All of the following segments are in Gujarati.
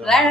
હજાર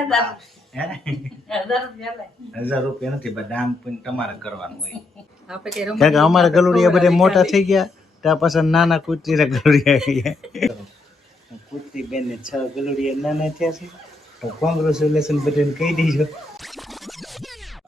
રૂપિયા. નથી બધા આમ પણ તમારે કરવાનું હોય. કારણ કે અમારા ગલુડિયા બધા મોટા થઈ ગયા ત્યાં પાછા નાના કુતરી ગલુડિયા કુર્તી કુતરી બેન ને છ ગલુડિયા નાના થયા છે. તો કોંગ્રેચ્યુલેશન બધાને કહી દીજો.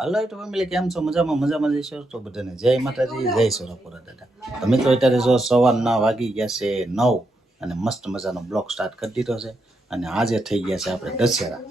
હલો તો ફેમિલી કેમ છો? મજામાં મજામાં જઈશો તો બધાને? જય માતાજી જય સોરાપુરા દાદા. તો મિત્રો અત્યારે જો સવારના વાગી ગયા છે નવ અને મસ્ત મજાનો બ્લોક સ્ટાર્ટ કરી દીધો છે. અને આજે થઈ ગયા છે આપણે દશેરા.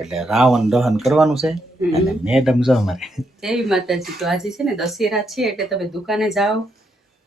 એટલે રાવણ દહન કરવાનું છે અને મેડમ જો અમારે. જય માતાજી તો આજે છે ને દશેરા છે એટલે તમે દુકાને જાઓ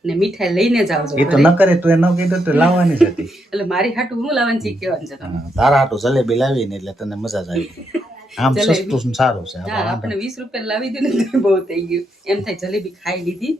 ને મીઠાઈ લઈને જાઓ એ તો ન કરે તો એ ન કીધું તો લાવવાની જ હતી. એટલે મારી હાટું હું લાવવાની છે કહેવાનું છે તારા હાટું જલેબી લાવીને એટલે તને મજા જ આવી. આમ. સસ્તું સારું છે. આપણે વીસ રૂપિયા લાવી દે ને બહુ થઈ ગયું. એમ થાય જલેબી ખાઈ લીધી.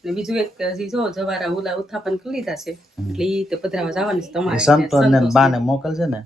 અને બીજું એક હજી જો જવારા ઓલા ઉથાપન કરી લીધા છે. એટલે ઈ તો પધરાવા જવાનું છે તમારે સંતો ને. બાને મોકલશે ને.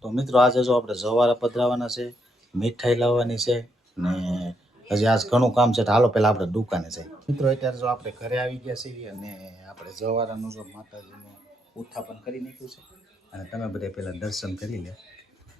તો મિત્રો આજે જો આપણે જવારા પધરાવાના છે મીઠાઈ લાવવાની છે ને હજી આજ ઘણું કામ છે તો હાલો પેલા આપણે દુકાને જઈએ. મિત્રો અત્યારે જો આપણે ઘરે આવી ગયા છીએ અને આપણે જવારાનું જો માતાજીનું ઉત્થાપન કરી નાખ્યું છે. અને તમે બધા પેલા દર્શન કરી લે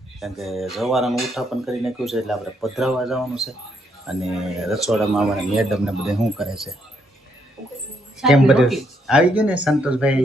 કારણ કે જવારાનું ઉત્થાપન કરી નાખ્યું છે એટલે આપણે પધરાવા જવાનું છે. અને રસોડામાં અમારે મેડમ ને બધે શું કરે છે? કેમ બધું આવી ગયું ને સંતોષભાઈ?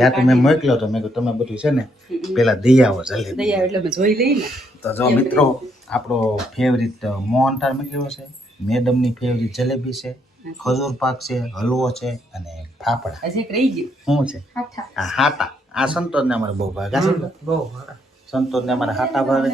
યા તો મેં મોકલ્યો તો. મેં કહ્યું તમે બધું છે ને પેલા દઈ આવો જલ્દી જોઈ લઈ તો જો મિત્રો આપણો ફેવરિટ મોહનથાળ મોકલ્યો છે. મેડમની ફેવરિટ જલેબી છે. ખજૂર પાક છે હલવો છે અને ફાફડા. હજી એક રહી ગયું? શું છે? આ હાટા. આ સંતોષ ને અમારે બહુ ભાગ. આ સંતોષ. બહુ સંતોષ ને અમારે હાટા ભાવે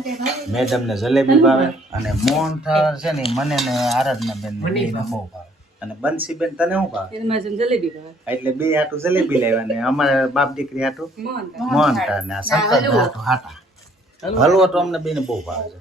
મેડમ ને જલેબી ભાવે અને મોહનથાળ છે ને મને ને આરાધના બેન બહુ ભાવે. અને બંસી બેન તને શું ભાવે? જલેબી ભાવે. એટલે બે હાટું જલેબી લાવ્યા ને અમારે બાપ દીકરી હાટું મોહન મોહનથાળ ને સંતોષ હાટું હાટા. હલવો. તો અમને બેને બહુ ભાવે છે.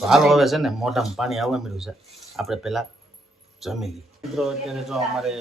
તો હાલો હવે છે ને મોઢામાં પાણી આવવા મળ્યું છે. આપણે પેલા જમી લઈએ. મિત્રો અત્યારે જો અમારે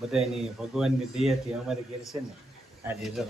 બધાની ભગવાનની દયાથી અમારી ઘેર છે ને આજે જો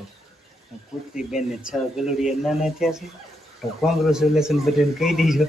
કુર્તી બેન ને છ ગલુડિયા નાના થયા છે તો કોંગ્રેચ્યુલેશન બટન કહી દીજો.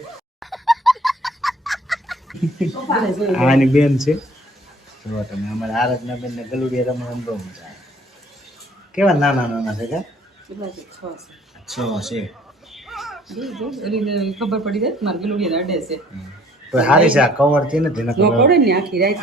આની બેન છે. જો તમે અમારા આરાધના બેન ને ગલુડિયા રમવાની બહુ મજા કેવા નાના નાના છે કા? છ છે. ખબર પડી જાય મારે ગલુડિયા અડે છે હારી છે આ કવરથી નથી નકર પડે ને આખી રાત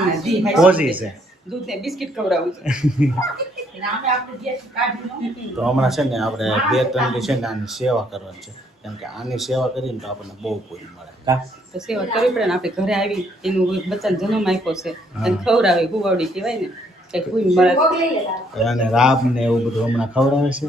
કોઝી છે. દૂધ ને બિસ્કિટ ખવડાવું છું. તો હમણાં છે ને આપણે બે ત્રણ દી છે ને આની સેવા કરવાની છે. કેમ કે આની સેવા કરીને તો આપણને બહુ પૂરી મળે. તો સેવા કરવી પડે ને આપણે ઘરે આવી એનું બચ્ચાને જન્મ આપ્યો છે. અને ખવડાવે ગુવાવડી કહેવાય ને કે કોઈ મળે અને રાબ ને એવું બધું હમણાં ખવડાવે છે.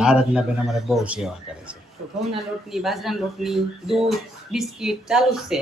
આરાધના બેન અમારે બહુ સેવા કરે છે. તો ઘઉંના લોટની બાજરાના લોટની દૂધ બિસ્કિટ ચાલુ જ છે.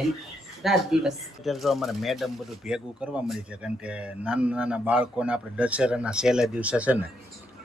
રાત દિવસ. અત્યારે તો અમારે મેડમ બધું ભેગું કરવા મળી છે કારણ કે નાના નાના બાળકોને આપણે દશેરાના છેલ્લા દિવસે છે ને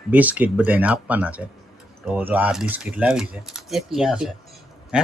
બિસ્કિટ બધાને આપવાના છે. તો જો આ બિસ્કિટ લાવી છે ક્યાં છે?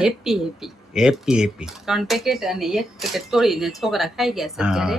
હેપી હેપી હેપી હેપી ત્રણ પેકેટ અને એક પેકેટ તોડીને છોકરા ખાઈ ગયા છે અત્યારે.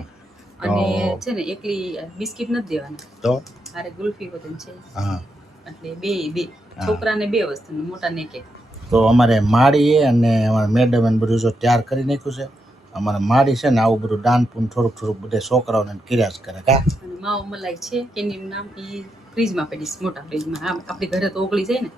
અને છે ને એકલી બિસ્કિટ નથી દેવાની. તો? મારે ગુલ્ફી વગર છે. હા. એટલે બે બે. છોકરાને બે વસ્તુ ને મોટાને એક એક. તો અમારે માળીએ અને અમારા મેડમ એને બધું જો તૈયાર કરી નાખ્યું છે. અમારે માડી છે ને આવું બધું દાન પૂન થોડુંક થોડુંક બધા છોકરાઓને કિરાશ કરે કા? માવો મલાઈ છે કેનીનું નામ એ ફ્રીજમાં પડીશ મોટા ફ્રીજમાં આમ આપણે ઘરે તો ઓગળી જાય ને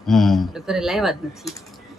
એટલે ઘરે લાવ્યા જ નથી.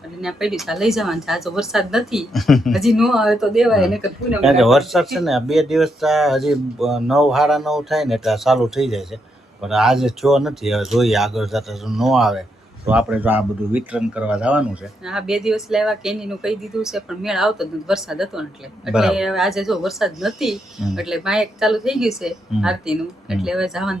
ત્યાં પડી છે આ લઈ જવાનું છે આજે વરસાદ નથી. હજી નો આવે તો દેવાય નકર પૂનમ કારણ કે વરસાદ છે ને બે દિવસ હજી નવ સાડા નવ થાય ને એટલે ચાલુ થઈ જાય છે. પણ આજે થયો નથી હવે જોઈએ આગળ જતા ન આવે. તો આપણે જો આ બધું વિતરણ કરવા જવાનું છે. હા બે દિવસ લાવ્યા કેનીનું કહી દીધું છે પણ મેળ આવતો નથી. વરસાદ હતો એટલે. એટલે આજે જો વરસાદ નથી એટલે માયક ચાલુ થઈ ગયું છે. આરતીનું. એટલે હવે જવાનું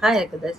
થાય કદાચ.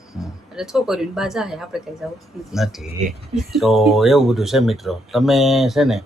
એટલે છોકરીઓને બા જાય આપણે કઈ જવું નથી. તો એવું બધું છે મિત્રો. તમે છે ને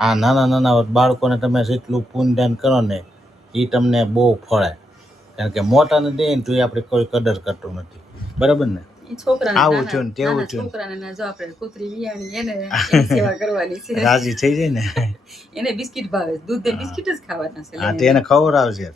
આ નાના નાના બાળકોને તમે જેટલું પૂનદાન કરો ને એ તમને બહુ ફળે. કારણ કે મોટાને દે ને તો એ આપણે કોઈ કદર કરતું નથી. બરાબર ને? આવું તેવું જો આપણે કૂતરી વિયાણી એને સેવા કરવાની છે. રાજી થઈ જાય ને. એને બિસ્કિટ ભાવે દૂધ બિસ્કિટ જ ખાવાના છે હા લઈને. તો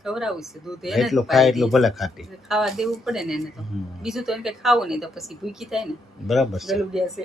ખવડાવશે દૂધ એને એટલું ખાય એટલું ભલે ખાતી ખાવા દેવું પડે ને એને તો. બીજું તો એને કઈ ખાવું નહીં તો પછી ભૂખી થાય ને. બરાબર છે. ગલુડિયા છે.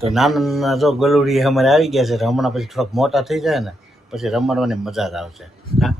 તો નાના નાના જો ગલુડી અમારે આવી ગયા છે હમણાં પછી થોડાક મોટા થઈ જાય ને પછી રમવાની મજા જ આવશે. હા?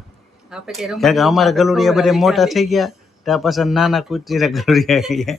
આપણે કે અમારા ગલુડિયા બધા મોટા થઈ ગયા. ત્યાં પાછા નાના આવી ગયા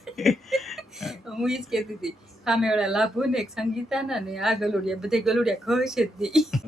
હું ઈ જ કહેતી હતી સામે વાળા લાભુ ને એક સંગીતાના ને આ ગલુડિયા બધે ગલુડિયા ખવે છે જ નહીં?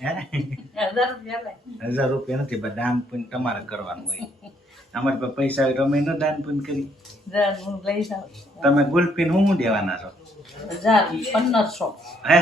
હજાર રૂપિયા. લે. હજાર રૂપિયા નથી પણ દાન પુણ્ય તમારે કરવાનું હોય. અમારી પાસે પૈસા હોય તો અમે ન દાન પણ કરી તમે ગુલપીન હું દેવાના છો? હજાર પંદરસો. હે?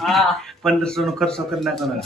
હા. પંદરસો નો ખર્ચો કરી નાખવાનો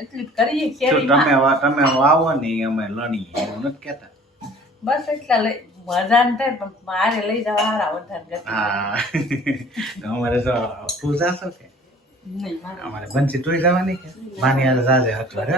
એટલી કરીએ કેરીમાં તમે વા- તમે વાવો ને અમે લણીએ એવું નથી કહેતા. બસ એટલા લઈ મજા ને થાય પણ મારે લઈ જવા હારા વધારે હા. અમારે તો પૂજા છો કે? નહીં અમારે બંસી તું જવાની કે? માની જાજે હતું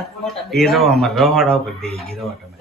એ જો અમારે રવાડા ઉપર બે ગઈ રવા તમે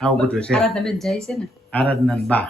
આવું બધું છે. આરાધના જાય છે ને? આરાધના ને બા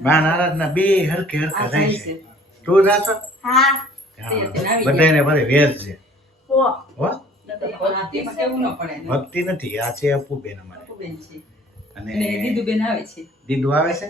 બા ને આરાધના બે હરખે હરખે જાય છે. છે. તું જાશો? બધાને બધે વેર છે. ભક્તિ નથી આ છે અપુ બેન અમારે અને દીદુ બેન આવે છે. દીદુ આવે છે?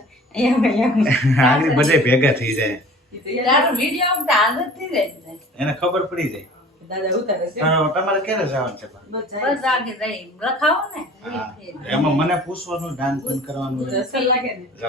આગળ બધે ભેગા થઈ જાય. એને ખબર પડી જાય. દાદા ઉતારે છે. તો તમારે ક્યારે જવાનું છે. એમાં મને પૂછવાનું દાન કરવાનું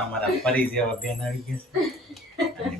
અમારા પરી જેવા બેન આવી ગયા છે.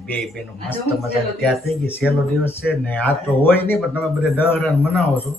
બે બેનો મસ્ત મજા ત્યાં થઈ ગઈ. સહેલો દિવસ છે ને આ તો હોય નહીં પણ તમે બધે રન મનાવો છો.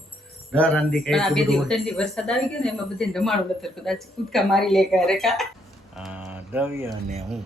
પણ બે કઈ દિવસ વરસાદ આવી ગયો ને એમાં બધે રમાડો નથી કદાચ કૂદકા મારી લે ઘરે કા. દ્રવ્ય અને હું.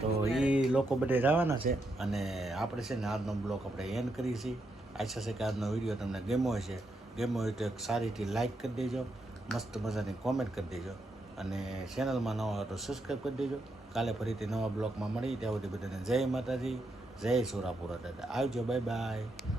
તો એ લોકો બધે જવાના છે અને આપણે છે ને આજનો બ્લોગ આપણે એન્ડ કરીએ છીએ. આશા છે કે આજનો વીડિયો તમને ગેમો હશે. ગેમો હોય તો એક સારીથી લાઇક કરી દેજો મસ્ત મજાની કોમેન્ટ કરી દેજો અને ચેનલમાં ન હોય તો સબસ્ક્રાઈબ કરી દેજો. કાલે ફરીથી નવા બ્લોગમાં મળી ત્યાં સુધી બધાને જય માતાજી, જય સુરાપુરા દાદા. આવજો બાય બાય